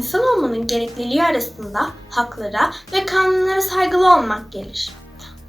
insan olmanın gerekliliği arasında haklara ve kanunlara saygılı olmak gelir.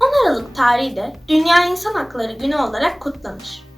10 Aralık tarihi de Dünya İnsan Hakları Günü olarak kutlanır.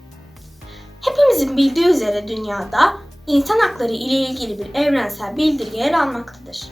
Hepimizin bildiği üzere dünyada insan hakları ile ilgili bir evrensel bildirge yer almaktadır.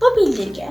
Bu bildirge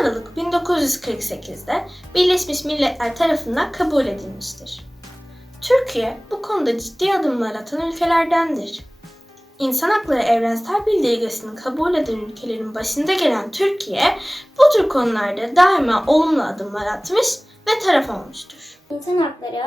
10 Aralık 1948'de Birleşmiş Milletler tarafından kabul edilmiştir. Türkiye bu konuda ciddi adımlar atan ülkelerdendir. İnsan Hakları Evrensel Bildirgesi'ni kabul eden ülkelerin başında gelen Türkiye bu tür konularda daima olumlu adımlar atmış ve taraf olmuştur. İnsan hakları,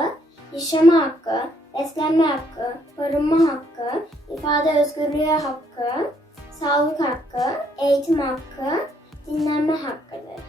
yaşama hakkı, beslenme hakkı, barınma hakkı, ifade özgürlüğü hakkı, sağlık hakkı, eğitim hakkı, dinlenme hakkıdır.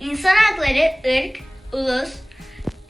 İnsan hakları ırk, ulus,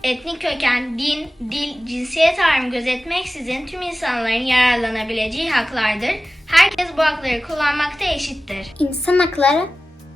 etnik köken, din, dil, cinsiyet ayrımı gözetmeksizin tüm insanların yararlanabileceği haklardır. Herkes bu hakları kullanmakta eşittir. İnsan hakları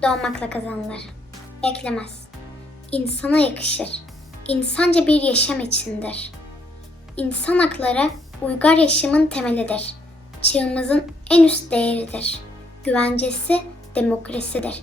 doğmakla kazanılır. Beklemez. İnsana yakışır. İnsanca bir yaşam içindir. İnsan hakları uygar yaşamın temelidir. Çağımızın en üst değeridir. Güvencesi demokrasidir.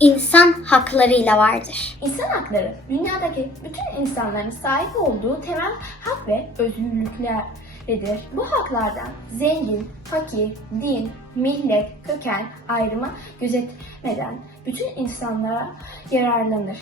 İnsan haklarıyla vardır. İnsan hakları dünyadaki bütün insanların sahip olduğu temel hak ve özgürlükleridir. Bu haklardan zengin, fakir, din, millet, köken ayrımı gözetmeden bütün insanlara yararlanır.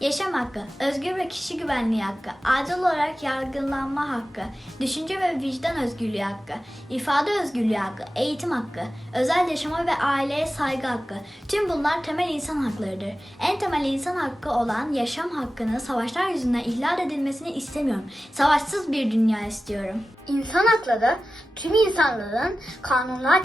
Yaşam hakkı, özgür ve kişi güvenliği hakkı, adil olarak yargılanma hakkı, düşünce ve vicdan özgürlüğü hakkı, ifade özgürlüğü hakkı, eğitim hakkı, özel yaşama ve aileye saygı hakkı. Tüm bunlar temel insan haklarıdır. En temel insan hakkı olan yaşam hakkını savaşlar yüzünden ihlal edilmesini istemiyorum. Savaşsız bir dünya istiyorum. İnsan hakları tüm insanların kanunlar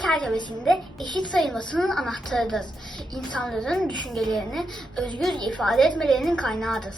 çerçevesinde eşit sayılmasının anahtarıdır. İnsanların düşüncelerini özgür ifade etmelerinin kaynağıdır.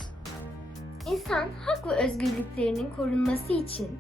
İnsan hak ve özgürlüklerinin korunması için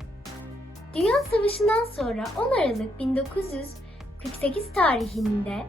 Dünya Savaşı'ndan sonra 10 Aralık 1948 tarihinde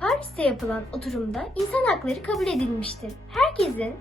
Paris'te yapılan oturumda insan hakları kabul edilmiştir. Herkesin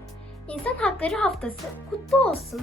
İnsan Hakları Haftası kutlu olsun.